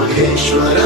महेश्वर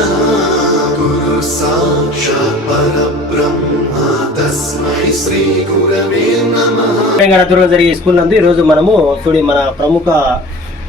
गुरु साक्षात् परब्रह्म तस्मै श्रीगुरवे नमः తెలంగాణ జరిగే స్కూల్ నందు ఈరోజు మనము చూడి మన ప్రముఖ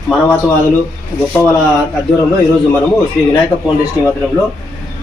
మానవతావాదులు గొప్ప వాళ్ళ ఆధ్వర్యంలో ఈరోజు మనము శ్రీ వినాయక ఫౌండేషన్ ఆధ్వర్యంలో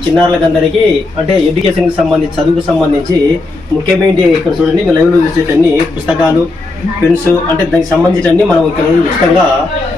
చిన్నారులకందరికీ అంటే ఎడ్యుకేషన్కి సంబంధించి చదువుకు సంబంధించి ముఖ్యమైనటి ఇక్కడ చూడండి మీ లైవ్లో చూసేటన్ని పుస్తకాలు పెన్స్ అంటే దానికి సంబంధించిన మనం ఇక్కడ ఉచితంగా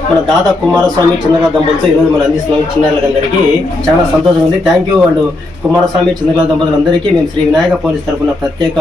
మన దాదా కుమారస్వామి చంద్రకళ దంపతులతో ఈరోజు మనం అందిస్తున్నాం. చిన్నారులకందరికీ చాలా సంతోషం ఉంది. Thank you and Kumaraswamy Chandrakala దంపతులందరికీ మేము శ్రీ వినాయక పోలీస్ తరఫున ప్రత్యేక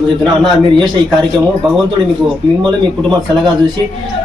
చెప్తున్నా అన్న మీరు చేసే ఈ కార్యక్రమం భగవంతుడు మీకు మిమ్మల్ని మీ కుటుంబం సెలగా చూసి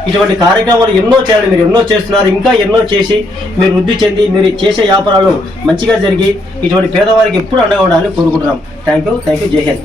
ఇటువంటి కార్యక్రమాలు ఎన్నో చేయాలి మీరు ఎన్నో చేస్తున్నారు ఇంకా ఎన్నో చేసి మీరు వృద్ధి చెంది మీరు చేసే వ్యాపారాలు మంచిగా జరిగి ఇటువంటి పేదవారికి ఎప్పుడు అండగా ఉండాలని కోరుకుంటున్నాం. థ్యాంక్ యూ థ్యాంక్ యూ జై హింద్.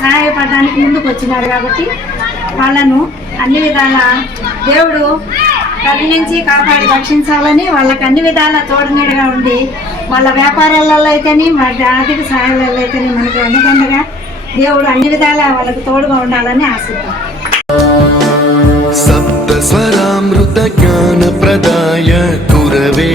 సహాయపడడానికి ముందుకు వచ్చినారు కాబట్టి వాళ్ళను అన్ని విధాల దేవుడు కరుణించి కాపాడి రక్షించాలని వాళ్ళకి అన్ని విధాల తోడునీడుగా ఉండి వాళ్ళ వ్యాపారాలలో అయితేనే వాళ్ళ ఆర్థిక సహాయాలలో అయితేనే మనకు అందుకండగా దేవుడు అన్ని విధాలా వాళ్ళకు తోడుగా ఉండాలని ఆశిద్దాం. సప్త స్వరామృత జ్ఞాన ప్రదాయ కురవే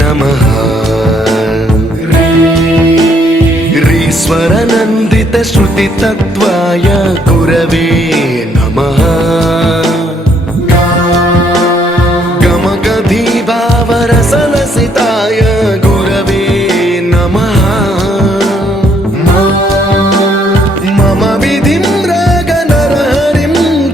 నమ. రీశ్వరనందిత శృతి తత్వాయ కురవే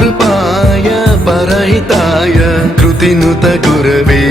परमकृपाय परहिताय कृतिनुत गुरवे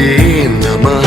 नमः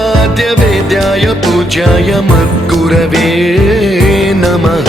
दशशतवाद्यवेद्याय पूज्याय मद्गुरवे नमः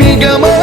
निगमावरणे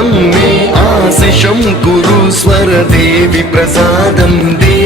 वरदं मे आशिषं कुरु स्वरदेवि प्रसादं दे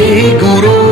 गुरो